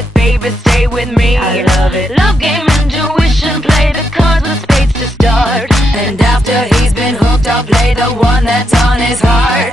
it, baby, stay with me. I love it. Love game, intuition, play the cards with spades to start. And after he's been hooked, I'll play the one that's on his heart.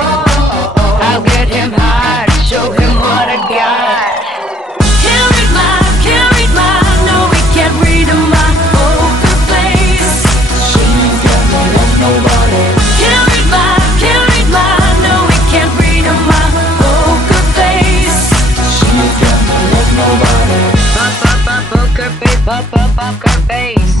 Pop up up her face.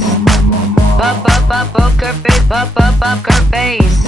Pop up up up her face. Pop up up her face.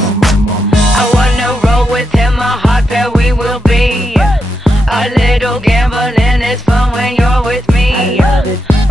I wanna roll with him, a hot pair we will be. A little gambling is fun when you're with me.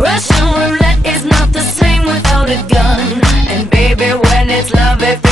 Russian roulette is not the same without a gun. And baby, when it's love, it